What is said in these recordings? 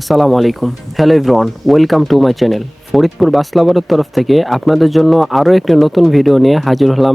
আসসালামু আলাইকুম। Hello everyone welcome to my channel Faridpur বাসলাবারের তরফ থেকে আপনাদের জন্য আরও একটি নতুন ভিডিও নিয়ে হাজির হলাম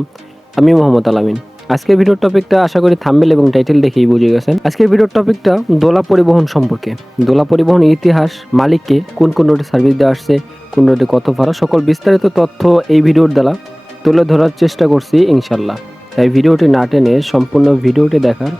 আমি মোহাম্মদ আলামিন। আজকের ভিডিওর টপিকটা আশা করি থাম্বেল এবং টাইটেল দেখেই বুঝে গেছেন। আজকের ভিডিওর টপিকটা দোলা পরিবহন সম্পর্কে। দোলা পরিবহন ইতিহাস, মালিককে কোন কোন রোডে সার্ভিস দেওয়া আসছে, কোন রোডে কত ভাড়া, সকল বিস্তারিত তথ্য এই ভিডিওর দ্বারা তুলে ধরার চেষ্টা করছি ইনশাল্লাহ তাই ভিডিওটি না টেনে সম্পূর্ণ ভিডিওটি দেখার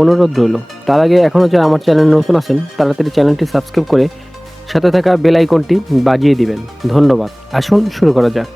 অনুরোধ রইল। তার আগে এখনও যারা আমার চ্যানেল নতুন আছেন, তাড়াতাড়ি চ্যানেলটি সাবস্ক্রাইব করে সাথে থাকা বেল আইকনটি বাজিয়ে দিবেন। ধন্যবাদ। আসুন শুরু করা যাক।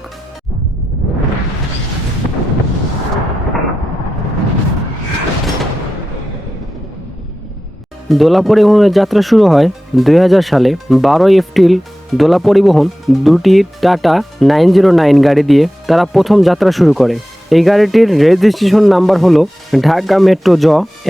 দোলা পরিবহনের যাত্রা শুরু হয় দু হাজার সালে। বারোই এপ্রিল দোলা পরিবহন দুটি টাটা নাইন জিরো নাইন গাড়ি দিয়ে তারা প্রথম যাত্রা শুরু করে। এই গাড়িটির রেজিস্ট্রেশন নাম্বার হলো ঢাকা মেট্রো জ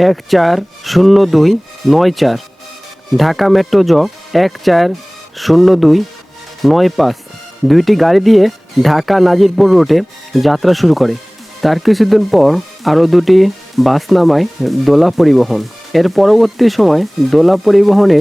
এক চার শূন্য দুই নয় চার। ঢাকা মেট্রো জ এক চার শূন্য দুই নয় পাঁচ। দুইটি গাড়ি দিয়ে ঢাকা নাজিরপুর রোডে যাত্রা শুরু করে। তার কিছুদিন পর আরও দুটি বাস নামায় দোলা পরিবহন। এর পরবর্তী সময় দোলা পরিবহনে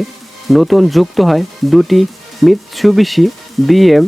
নতুন যুক্ত হয় দুটি মিৎসুবিশি বিএম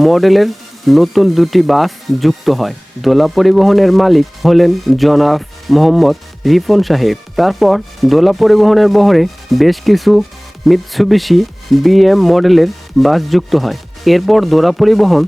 মডেলের নতুন দুটি বাস যুক্ত হয়। দোলা পরিবহনের মালিক হলেন জনাব মোহাম্মদ রিপন সাহেব। তারপর দোলা পরিবহনের বহরে বেশ কিছু মিৎসুবিশি বিএম মডেলের বাস যুক্ত হয়। এরপর দোলা পরিবহন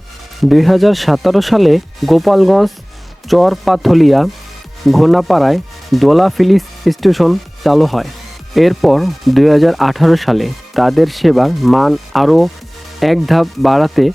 দুই হাজার সতেরো সালে গোপালগঞ্জ চরপাথলিয়া ঘোনাপাড়ায় দোলা ফিলিস স্টেশন চালু হয়। এরপর দুই হাজার আঠারো সালে তাদের সেবার মান আরও এক ধাপ বাড়াতে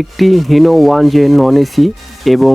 একটি Hino one J non AC এবং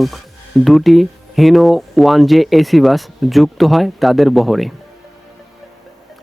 দুটি Hino one J AC bus যুক্ত হয় তাদের বহরে।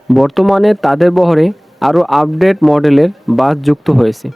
বর্তমানে তাদের বহরে আরও আপডেট মডেলের বাস যুক্ত হয়েছে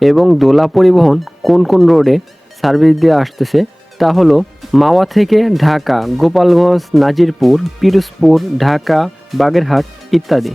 এবং দোলা পরিবহন কোন কোন রোডে সার্ভিস দিয়ে আসতেছে তা হলো মাওয়া থেকে ঢাকা, গোপালগঞ্জ, নাজিরপুর, পিরোজপুর, ঢাকা, বাগেরহাট ইত্যাদি।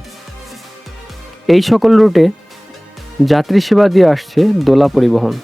এই সকল রুটে যাত্রী সেবা দিয়ে আসছে দোলা পরিবহন।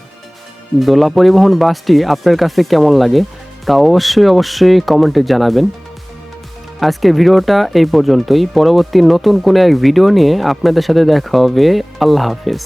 দোলা পরিবহন বাসটি আপনার কাছে কেমন লাগে তা অবশ্যই অবশ্যই কমেন্টে জানাবেন। আজকে ভিডিওটা এই পর্যন্তই। পরবর্তী নতুন কোনো এক ভিডিও নিয়ে আপনাদের সাথে দেখা হবে। আল্লাহ হাফিজ।